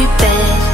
You père.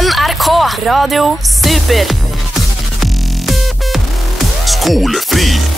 NRK Radio Super. Skolefri.